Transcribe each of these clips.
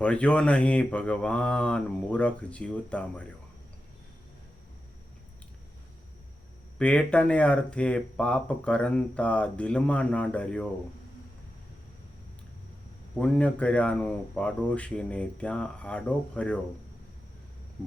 ભજો નહીં, ભગવાન મૂરખ જીવતા મર્યો પેટને અર્થે પાપ કરંતા દિલમાં ના ડર્યો. પુણ્ય કર્યાનું પાડોશીને ત્યાં આડો ફર્યો.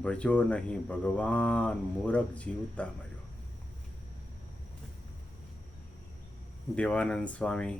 ભજો નહીં, ભગવાન મૂરખ જીવતા મર્યો દેવાનંદ સ્વામી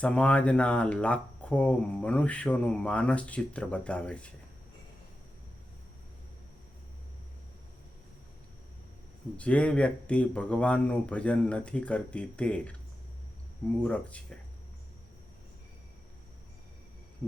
સમાજના લાખો મનુષ્યોનું માનસ ચિત્ર બતાવે છે. જે વ્યક્તિ ભગવાનનું ભજન નથી કરતી તે મૂરખ છે.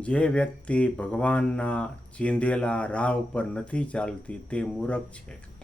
જે વ્યક્તિ ભગવાનના ચીંધેલા રાહ ઉપર નથી ચાલતી તે મૂરખ છે.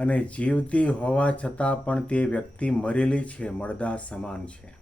અને જીવતી હોવા છતાં પણ તે વ્યક્તિ મરેલી છે, મળદા સમાન છે.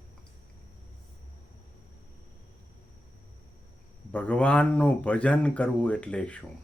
ભગવાનનું ભજન કરવું એટલે શું?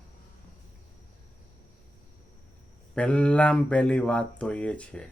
પહેલામ પહેલી વાત તો એ છે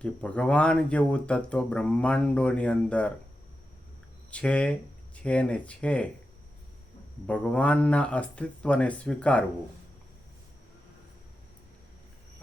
કે ભગવાન જેવું તત્વ બ્રહ્માંડોની અંદર છે છે ને છે, ભગવાનના અસ્તિત્વને સ્વીકારવું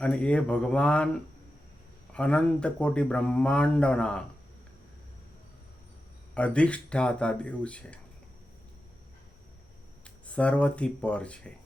અને એ ભગવાન અનંત કોટી બ્રહ્માંડના અધિષ્ઠાતા દેવ છે. સર્વથી પર છે.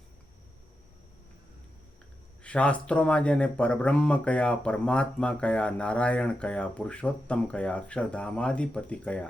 શાસ્ત્રોમાં જેને પરબ્રહ્મ કયા, પરમાત્મા કયા, નારાયણ કયા, પુરુષોત્તમ કયા, અક્ષરધામાધિપતિ કયા,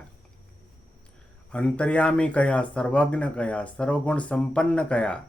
અંતર્યામી કયા, સર્વજ્ઞ કયા, સર્વગુણ સંપન્ન કયા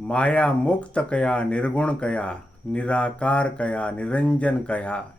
માયા મુક્ત કયા, નિર્ગુણ કયા, નિરાકાર કયા, નિરંજન કયા?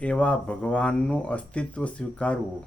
એવા ભગવાનનું અસ્તિત્વ સ્વીકારવું.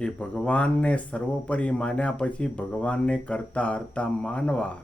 એ ભગવાનને સર્વોપરી માન્યા પછી ભગવાનને કરતા હરતા માનવા.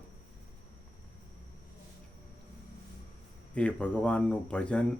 એ ભગવાનનું ભજન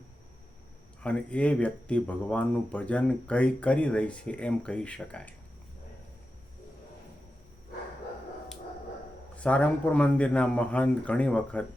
અને એ વ્યક્તિ ભગવાનનું ભજન કઈ કરી રહી છે એમ કહી શકાય. સારંગપુર મંદિરના મહંત ઘણી વખત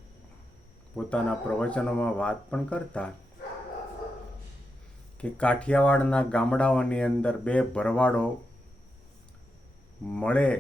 પોતાના પ્રવચનોમાં વાત પણ કરતા કે કાઠિયાવાડના ગામડાઓની અંદર બે ભરવાડો મળે,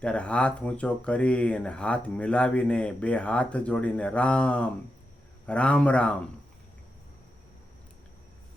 ત્યારે હાથ ઊંચો કરી અને હાથ મિલાવીને બે હાથ જોડીને રામ રામ રામ.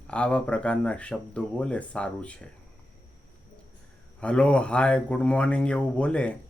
આવા પ્રકારના શબ્દો બોલે, સારું છે. હલો, હાય, ગુડ મોર્નિંગ એવું બોલે.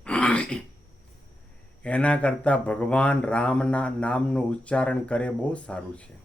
એના કરતાં ભગવાન રામના નામનું ઉચ્ચારણ કરે બહુ સારું છે.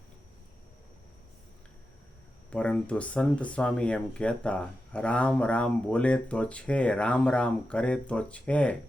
પરંતુ સંત સ્વામી એમ કહેતા, રામ રામ બોલે તો છે, રામ રામ કરે તો છે.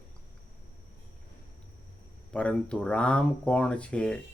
પરંતુ રામ કોણ છે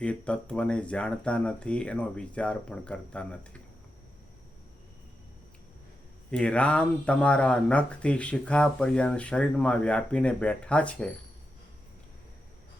એ તત્વને જાણતા નથી, એનો વિચાર પણ કરતા નથી. એ રામ તમારા નખથી શિખા પર્યંત શરીરમાં વ્યાપીને બેઠા છે.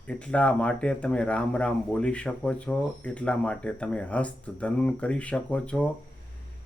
એટલા માટે તમે રામ રામ બોલી શકો છો, એટલા માટે તમે હસ્ત ધનુન કરી શકો છો,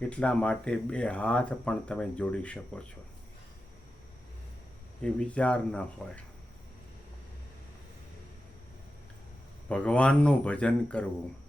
એટલા માટે બે હાથ પણ તમે જોડી શકો છો. એ વિચાર ન હોય. ભગવાનનું ભજન કરવું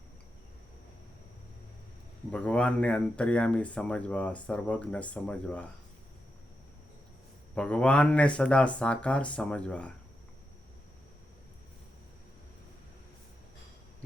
ભગવાનને અંતર્યામી સમજવા, સર્વજ્ઞ સમજવા. ભગવાનને સદા સાકાર સમજવા.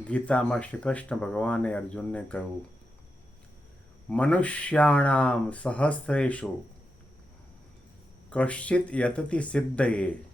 ગીતામાં શ્રી કૃષ્ણ ભગવાને અર્જુનને કહ્યું, મનુષ્યાણામ સહસ્રેષુ કશ્ચિત યતતિ સિદ્ધયે,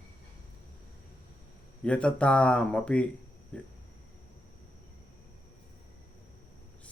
યતતામપી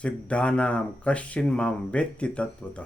સિદ્ધાનામ કશ્ચિન મામ વેત્તિ તત્વત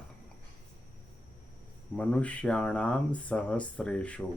મનુષ્યાણામ સહસ્રેશો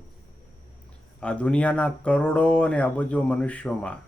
આ દુનિયાના કરોડો અને અબજો મનુષ્યોમાં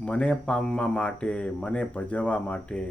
મને પામવા માટે મને ભજવવા માટે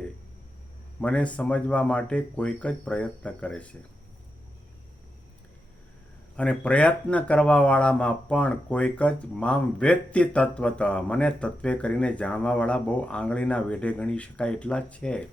મને સમજવા માટે કોઈક જ પ્રયત્ન કરે છે અને પ્રયત્ન કરવાવાળામાં પણ કોઈક જ મામ વ્યક્તિ તત્વત મને તત્વે કરીને જાણવાવાળા બહુ આંગળીના વેઢે ગણી શકાય એટલા જ છે.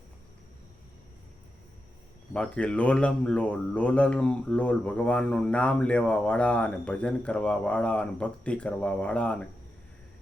બાકી લોલમ લોલ લોલમ લોલ ભગવાનનું નામ લેવાવાળા અને ભજન કરવાવાળા અને ભક્તિ કરવાવાળા અને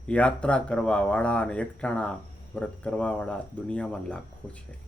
યાત્રા કરવાવાળા અને એકટાણા વ્રત કરવાવાળા દુનિયામાં લાખો છે.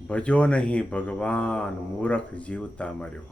ભજો નહીં ભગવાન મૂરખ જીવતા મર્યો.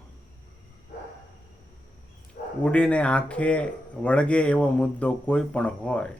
ઉડીને આંખે વળગે એવો મુદ્દો કોઈ પણ હોય,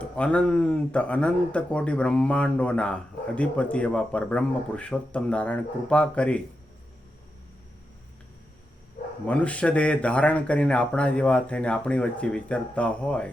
તો અનંત અનંત કોટી બ્રહ્માંડોના અધિપતિ એવા પરબ્રહ્મ પુરુષોત્તમ નારાયણ કૃપા કરી મનુષ્ય દેહ ધારણ કરીને આપણા જેવા થઈને આપણી વચ્ચે વિચરતા હોય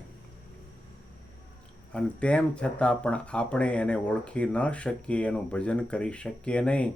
અને તેમ છતાં પણ આપણે એને ઓળખી ન શકીએ, એનું ભજન કરી શકીએ નહીં.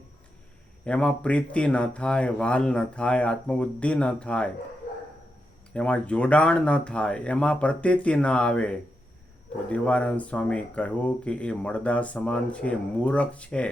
એમાં પ્રીતિ ન થાય, વાલ ન થાય, આત્મબુદ્ધિ ન થાય, એમાં જોડાણ ન થાય, એમાં પ્રતીતિ ન આવે. તો દેવાનંદ સ્વામી કહ્યું કે એ મળદા સમાન છે, મૂરખ છે.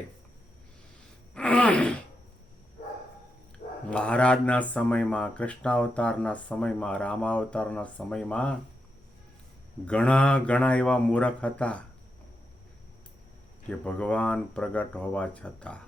મહારાજના સમયમાં, કૃષ્ણાવતારના સમયમાં, રામાવતારના સમયમાં ઘણા ઘણા એવા મૂરખ હતા કે ભગવાન પ્રગટ હોવા છતાં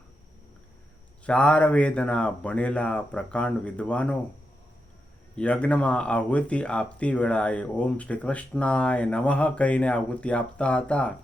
ચાર વેદના ભણેલા પ્રકાંડ વિદ્વાનો યજ્ઞમાં આહુતિ આપતી વેળાએ ઓમ શ્રી કૃષ્ણાય નમઃ કહીને આહુતિ આપતા હતા,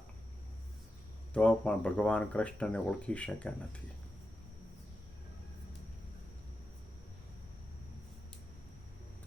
તો પણ ભગવાન કૃષ્ણને ઓળખી શક્યા નથી.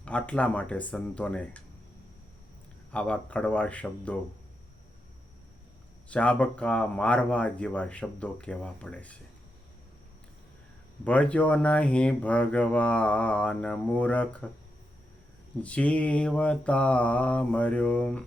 આટલા માટે સંતોને આવા કડવા શબ્દો, ચાબકા મારવા જેવા શબ્દો કહેવા પડે છે. ભજો નહીં ભગવાન મૂરખ, જીવતા મર્યો.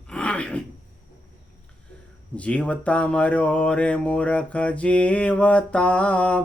જીવતા મર્યો રે મૂરખ, જીવતા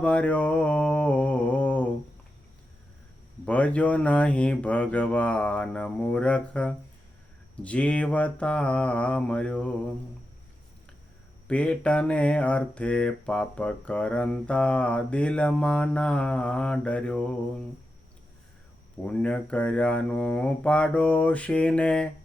મર્યો. ભજો નહીં ભગવાન મૂરખ જીવતા મર્યો. પેટને અર્થે પાપ કરંતા દિલમાં ના ડર્યો. પુણ્ય કર્યાનું પાડોશીને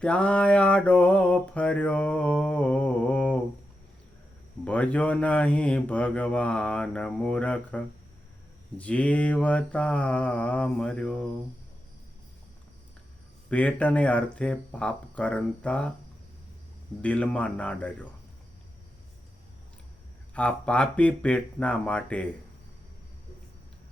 ત્યાં આડો ફર્યો. ભજો નહીં ભગવાન મૂરખ, જીવતા મર્યો. પેટને અર્થે પાપ કરતા દિલમાં ના ડરો આ પાપી પેટના માટે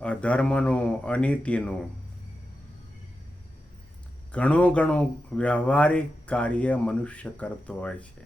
અધર્મનું, અનીતિનું ઘણું ઘણું વ્યવહારિક કાર્ય મનુષ્ય કરતો હોય છે.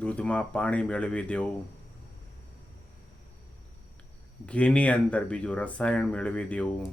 દૂધમાં પાણી મેળવી દેવું, ઘીની અંદર બીજું રસાયણ મેળવી દેવું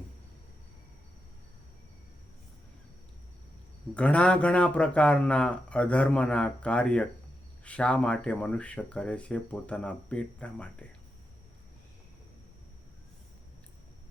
ઘણા ઘણા પ્રકારના અધર્મના કાર્ય શા માટે મનુષ્ય કરે છે? પોતાના પેટના માટે.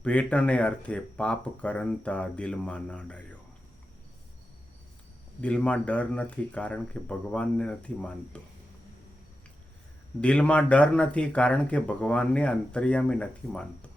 પેટને અર્થે પાપ કરંતા દિલમાં ન ડર્યો. દિલમાં ડર નથી કારણ કે ભગવાનને નથી માનતો. દિલમાં ડર નથી કારણ કે ભગવાનને અંતર્યામી નથી માનતો.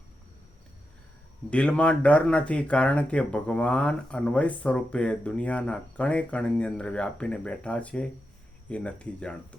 દિલમાં ડર નથી કારણ કે ભગવાન અન્વય સ્વરૂપે દુનિયાના કણે કણની અંદર વ્યાપીને બેઠા છે એ નથી જાણતો.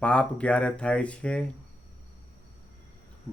પાપ ક્યારે થાય છે?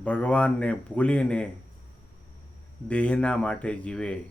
ભગવાનને ભૂલીને દેહના માટે જીવે.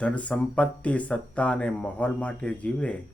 ધન સંપત્તિ સત્તા અને માહોલ માટે જીવે.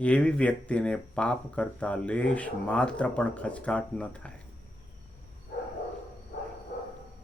એવી વ્યક્તિને પાપ કરતા લેશ માત્ર પણ ખચકાટ ન થાય.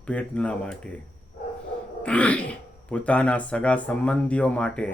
પેટના માટે, પોતાના સગા સંબંધીઓ માટે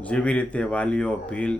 જેવી રીતે વાલીઓ ભીલ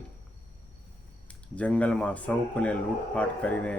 જંગલમાં સૌકને લૂંટફાટ કરીને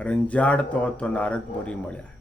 રંજાડતો હતો, નારદ મુનિ મળ્યા.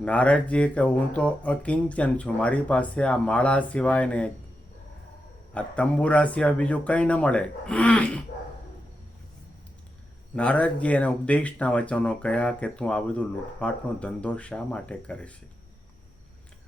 નારદજીએ કે હું તો અકિંચન છું. મારી પાસે આ માળા સિવાય ને આ તંબુરા સિવાય બીજું કંઈ ન મળે. નારદજી એને ઉપદેશના વચનો કહ્યા કે તું આ બધું લૂંટફાટનો ધંધો શા માટે કરે છે?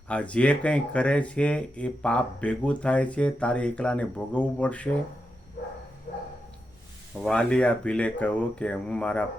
આ જે કંઈ કરે છે, એ પાપ ભેગું થાય છે, તારે એકલાને ભોગવવું પડશે? વાલિયા ભીલે કહ્યું કે હું મારા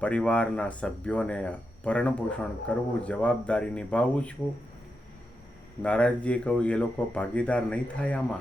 પરિવારના સભ્યોને ભરણપોષણ કરવું, જવાબદારી નિભાવું છું. નારાજજીએ કહ્યું, એ લોકો ભાગીદાર નહીં થાય આમાં?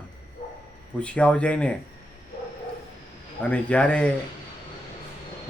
પૂછી આવજે ને. અને જ્યારે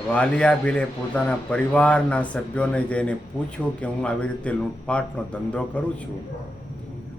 વાલિયા ભીલે પોતાના પરિવારના સભ્યોને જઈને પૂછ્યું કે હું આવી રીતે લૂંટફાટનો ધંધો કરું છું.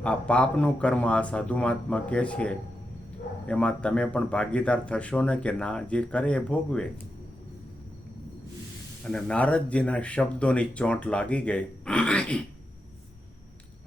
આ પાપનું કર્મ આ સાધુ મહાત્મા કહે છે. એમાં તમે પણ ભાગીદાર થશો ને કે ના? જે કરે એ ભોગવે. અને નારદજીના શબ્દોની ચોંટ લાગી ગઈ.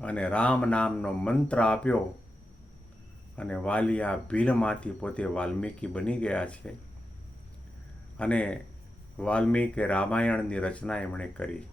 અને રામ નામનો મંત્ર આપ્યો. અને વાલિયા ભીલમાંથી પોતે વાલ્મીકી બની ગયા છે. અને વાલ્મીકી રામાયણની રચના એમણે કરી.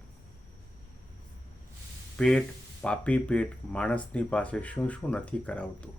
પેટ, પાપી પેટ માણસની પાસે શું શું નથી કરાવતું?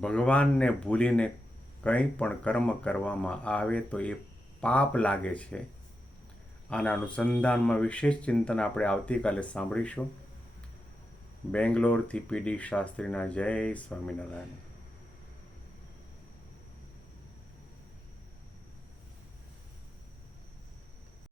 ભગવાનને ભૂલીને કંઈ પણ કર્મ કરવામાં આવે તો એ પાપ લાગે છે. આના અનુસંધાનમાં વિશેષ ચિંતન આપણે આવતીકાલે સાંભળીશું. બેંગ્લોરથી પીડી શાસ્ત્રીના જય સ્વામિનારાયણ.